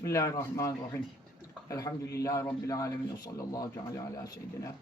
Bismillahirrahmanirrahim. Elhamdülillahi Rabbil alemin. Sallallahu teala ala seyyidina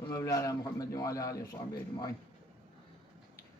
ve Mevlana Muhammedin ve ala aleyhi ve sahbihi ecmain.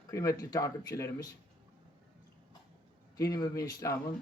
Kıymetli takipçilerimiz, Dini Mübin İslam'ın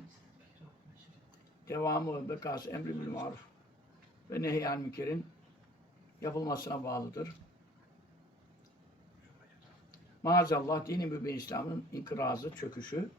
devamı ve bekası emri bil maruf ve nehyan münkerin yapılmasına bağlıdır. Maazallah dini mübin İslam'ın inkırazı, çöküşü,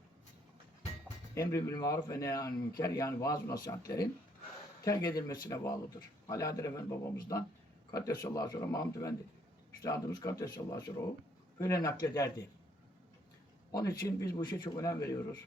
emri bil maruf ve nehyan münker yani vaaz nasihatlerin terk edilmesine bağlıdır. Ali Adil Efendi babamızdan Kaddesallahu sonra Mahmud Efendi Üstadımız Kaddesallahu sonra o böyle naklederdi. Onun için biz bu işe çok önem veriyoruz.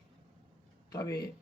Tabii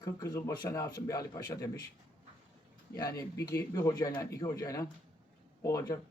40 Kızılbaş'a ne yapsın bir Ali Paşa demiş. Yani bir, bir hocayla, iki hocayla olacak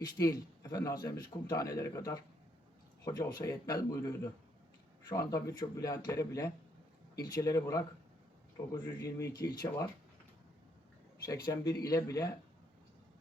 iş değil. Efendi Hazretimiz kum taneleri kadar hoca olsa yetmez buyuruyordu. Şu anda birçok vilayetlere bile ilçeleri bırak 922 ilçe var. 81 ile bile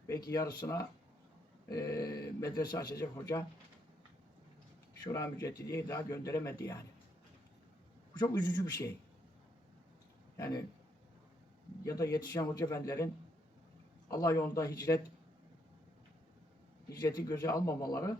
belki yarısına e, medrese açacak hoca Şura Müceddidi'yi daha gönderemedi yani. Bu çok üzücü bir şey. Yani ya da yetişen hoca efendilerin Allah yolunda hicret hicreti göze almamaları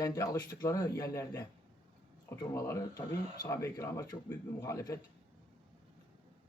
kendi alıştıkları yerlerde oturmaları tabi sahabe-i kirama çok büyük bir muhalefet.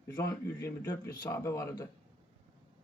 110 124 bin sahabe vardı.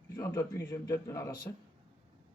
114 bin 124 bin arası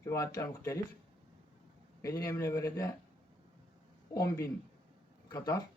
rivayetler muhtelif. Medine-i Münevvere'de 10 bin kadar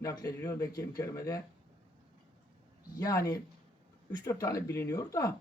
naklediliyor. Mekke-i Mükerreme'de yani 3-4 tane biliniyor da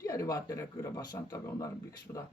diğer rivayetlere göre basan tabi onların bir kısmı da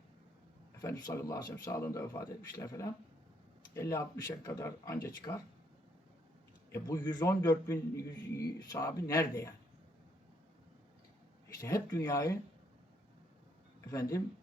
Efendimiz sallallahu aleyhi ve sellem sağlığında vefat etmişler falan. 50-60'a kadar anca çıkar. E bu 114 bin 100 sahabi nerede yani? İşte hep dünyayı efendim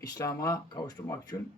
İslam'a kavuşturmak için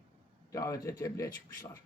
davete tebliğe çıkmışlar.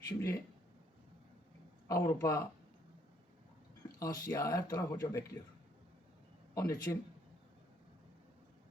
Şimdi Avrupa, Asya her taraf hoca bekliyor. Onun için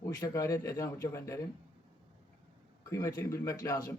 bu işte gayret eden hoca efendilerin kıymetini bilmek lazım.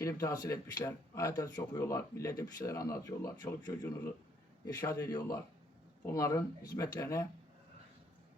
İlim tahsil etmişler, ayet hadis okuyorlar, millete bir şeyler anlatıyorlar, çoluk çocuğunuzu irşad ediyorlar. Bunların hizmetlerine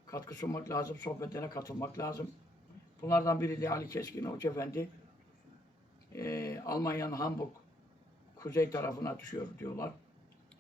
katkı sunmak lazım, sohbetlerine katılmak lazım. Bunlardan biri de Ali Keskin Hoca Efendi. Ee, Almanya'nın Hamburg kuzey tarafına düşüyor diyorlar.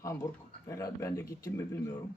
Hamburg, herhalde ben de gittim mi bilmiyorum.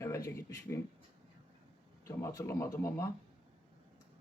Evvelce gitmiş miyim? Tam hatırlamadım ama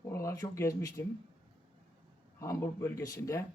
oraları çok gezmiştim. Hamburg bölgesinde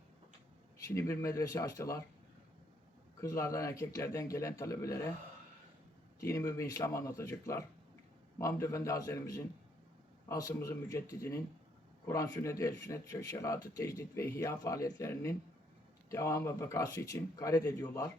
şimdi bir medrese açtılar. Kızlardan, erkeklerden gelen talebelere dini mübin İslam anlatacaklar. Mahmud Efendi Hazretlerimizin, asrımızın müceddidinin Kur'an, sünnet, el sünnet, şeriatı, tecdit ve ihya faaliyetlerinin devam ve bekası için gayret ediyorlar.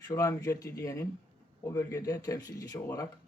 Şura Müceddidiye'nin o bölgede temsilcisi olarak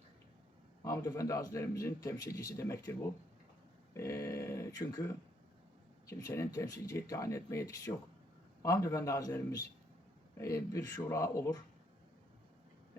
Mahmud Efendi Hazretlerimizin temsilcisi demektir bu. E, çünkü kimsenin temsilci tayin etme yetkisi yok. Mahmud Efendi Hazretlerimiz e, bir şura olur.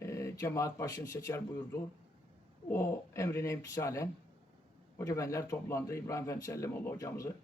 E, cemaat başını seçer buyurdu. O emrine imtisalen Hoca efendiler toplandı. İbrahim Efendi Sellemoğlu hocamızı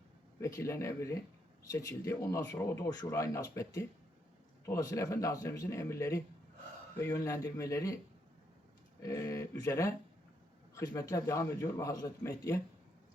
vekillerin emri seçildi. Ondan sonra o da o şurayı nasip etti. Dolayısıyla Efendi Hazretlerimizin emirleri ve yönlendirmeleri e, üzere hizmetler devam ediyor ve Hazreti Mehdi'ye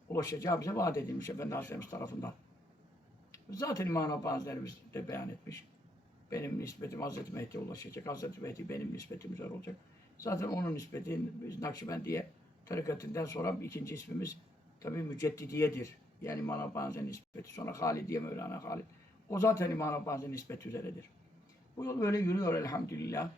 ulaşacağı bize vaat edilmiş Efendi Hazretlerimiz tarafından. Zaten İmam Rabbani Hazretlerimiz de beyan etmiş. Benim nispetim Hazreti Mehdi'ye ulaşacak. Hazreti Mehdi benim nispetim üzere olacak. Zaten onun nispeti Nakşibendiye tarikatinden sonra ikinci ismimiz tabi Müceddidiye'dir. Yani İmam Rabbani'nin nispeti. Sonra Halidiye Mevlana Halid. O zaten İmam Rabbani'nin nispeti üzeredir. Bu yol böyle yürüyor elhamdülillah.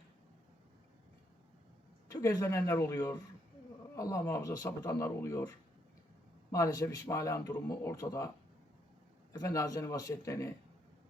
Tökezlenenler oluyor. Allah muhafaza sapıtanlar oluyor. Maalesef İsmail'in durumu ortada. Efendi Hazretleri'nin vasiyetlerini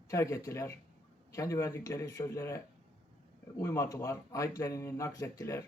terk ettiler. Kendi verdikleri sözlere uymadılar. Ayetlerini nakzettiler.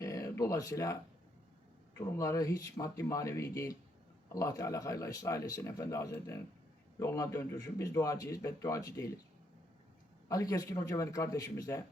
E, dolayısıyla durumları hiç maddi manevi değil. Allah Teala hayırlı ıslah eylesin Efendi Hazretleri'nin yoluna döndürsün. Biz duacıyız, bedduacı değiliz. Ali Keskin Hoca benim kardeşimiz de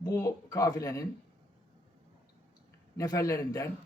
bu kafilenin neferlerinden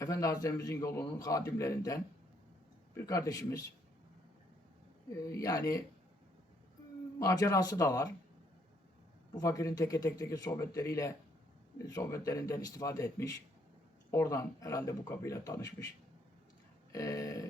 Efendi Hazretlerimizin yolunun hadimlerinden bir kardeşimiz. Ee, yani macerası da var. Bu fakirin teke tekteki sohbetleriyle sohbetlerinden istifade etmiş. Oradan herhalde bu kapıyla tanışmış. Ee,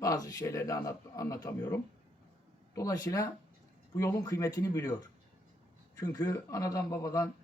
bazı şeyleri anlat, anlatamıyorum. Dolayısıyla bu yolun kıymetini biliyor. Çünkü anadan babadan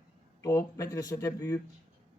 doğup medresede büyüyüp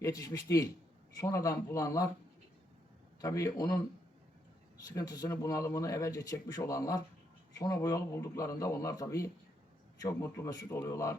yetişmiş değil. Sonradan bulanlar tabii onun sıkıntısını, bunalımını evvelce çekmiş olanlar sonra bu yolu bulduklarında onlar tabii çok mutlu mesut oluyorlar.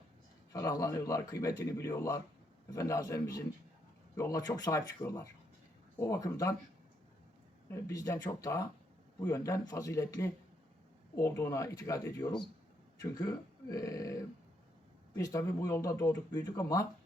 Ferahlanıyorlar, kıymetini biliyorlar. Efendi Hazretlerimizin yoluna çok sahip çıkıyorlar. O bakımdan e, bizden çok daha bu yönden faziletli olduğuna itikad ediyorum. Çünkü e, biz tabii bu yolda doğduk, büyüdük ama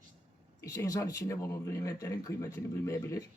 işte insan içinde bulunduğu nimetlerin kıymetini bilmeyebilir.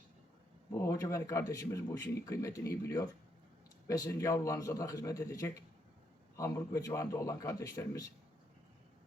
Bu Hoca Efendi kardeşimiz bu işin kıymetini iyi biliyor. Ve sizin yavrularınıza da hizmet edecek Hamburg ve civarında olan kardeşlerimiz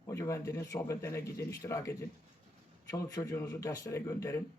Hoca Efendi'nin sohbetlerine gidin, iştirak edin. Çoluk çocuğunuzu derslere gönderin.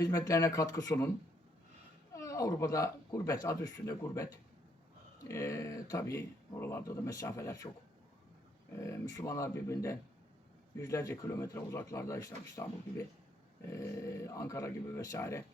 Hizmetlerine katkı sunun. Avrupa'da gurbet, adı üstünde gurbet. Ee, tabii oralarda da mesafeler çok. Ee, Müslümanlar birbirinden yüzlerce kilometre uzaklarda işte İstanbul gibi, e, Ankara gibi vesaire.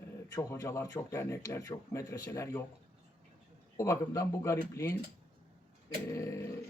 Ee, çok hocalar, çok dernekler, çok medreseler yok. O bakımdan bu garipliğin e,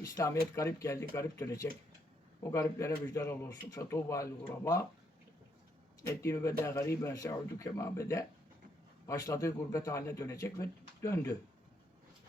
İslamiyet garip geldi, garip dönecek. O gariplere müjdeler olsun. Fetuba el guraba Eddini bede gariben se'udu kema bede başladığı gurbet haline dönecek ve döndü.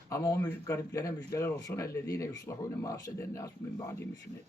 Ama o müj- gariplere müjdeler olsun. Ellezine yuslahune ma afseden nas min ba'di sünnet.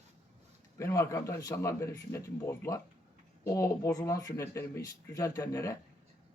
Benim arkamdan insanlar benim sünnetimi bozdular. O bozulan sünnetlerimi düzeltenlere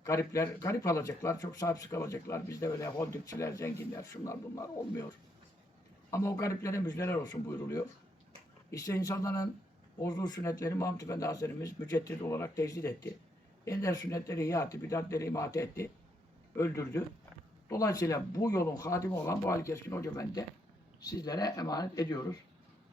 garipler, garip alacaklar, çok sahipsiz kalacaklar. Bizde öyle holdingçiler, zenginler, şunlar bunlar olmuyor. Ama o gariplere müjdeler olsun buyuruluyor. İşte insanların bozduğu sünnetleri Muhammed Efendi Hazretlerimiz müceddit olarak tecdit etti. Yeniden sünnetleri ihya etti, bidatleri imate etti, öldürdü. Dolayısıyla bu yolun hadimi olan bu Ali Keskin Hoca Efendi sizlere emanet ediyoruz.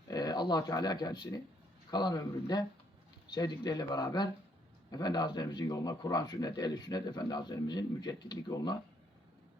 Ee, allah Teala kendisini kalan ömründe sevdikleriyle beraber Efendi Hazretlerimizin yoluna, Kur'an sünnet, ehli sünnet Efendi Hazretlerimizin mücedditlik yoluna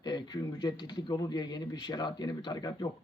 e, çünkü mücedditlik yolu diye yeni bir şeriat, yeni bir tarikat yok.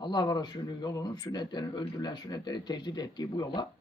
Allah ve Resulü'nün yolunun sünnetlerin, öldürülen sünnetleri tecdit ettiği bu yola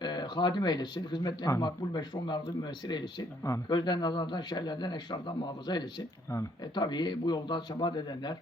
e, hadim eylesin. Hizmetlerini Amin. makbul, meşru, merzı, müessir eylesin. Amin. Gözden nazardan, şerlerden, eşrardan muhafaza eylesin. Amin. E tabii bu yolda sebat edenler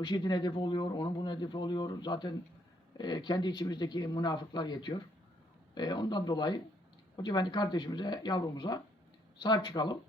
IŞİD'in hedefi oluyor, onun bunun hedefi oluyor. Zaten e, kendi içimizdeki münafıklar yetiyor. E, ondan dolayı Hoca Efendi kardeşimize, yavrumuza sahip çıkalım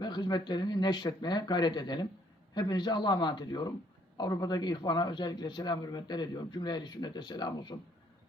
ve hizmetlerini neşretmeye gayret edelim. Hepinize Allah'a emanet ediyorum. Avrupa'daki ihvana özellikle selam hürmetler ediyorum. Cümle ehli sünnete selam olsun.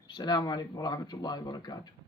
Selamun Aleyküm ve Rahmetullahi ve Berekatuhu.